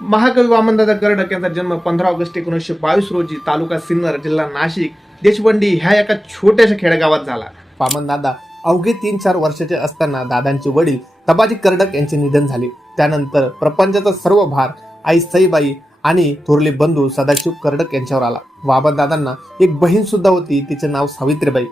महाकवी वामनदादा कर्डक यांचा जन्म पंधरा ऑगस्ट एकोणीसशे बावीस रोजी तालुका सिन्नर जिल्हा नाशिक देशबंडी ह्या एका छोट्याशा खेडेगावात झाला. वामनदादा अवघे तीन चार वर्षाचे असताना दादांचे वडील तबाजी कर्डक यांचे निधन झाले. त्यानंतर प्रपंचाचा सर्व भार आई सईबाई आणि थोरले बंधू सदाशिव कर्डक यांच्यावर आला. वामनदादांना एक बहीण सुद्धा होती तिचे नाव सावित्रीबाई.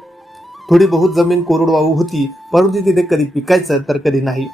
थोडी बहुत जमीन कोरडवाहू होती परंतु तिथे कधी पिकायचं तर कधी नाही.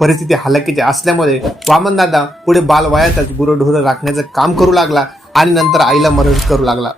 परिस्थिती हालाकीची असल्यामुळे वामनदादा पुढे बालवयातच गुरंढोरं राखण्याचं काम करू लागला आणि नंतर आईला मदत करू लागला.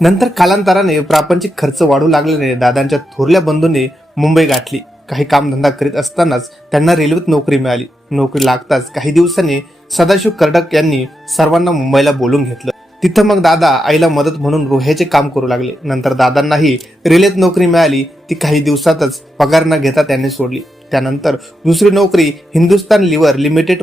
नंतर कालांतराने प्रापंचिक खर्च वाढू लागल्याने दादांच्या थोरल्या बंधूंनी मुंबई गाठली. काही कामधंदा करीत असतानाच त्यांना रेल्वेत नोकरी मिळाली. नोकरी लागताच काही दिवसांनी सदाशिव कर्डक यांनी सर्वांना मुंबईला बोलून घेतलं. तिथं मग दादा आईला मदत म्हणून रोह्याचे काम करू लागले. नंतर दादांनाही रेल्वेत नोकरी मिळाली. ती काही दिवसातच पगार न घेता त्यांनी सोडली. त्यानंतर दुसरी नोकरी हिंदुस्तान लिव्हर लिमिटेड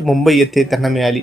मुंबई येथे त्यांना मिळाली.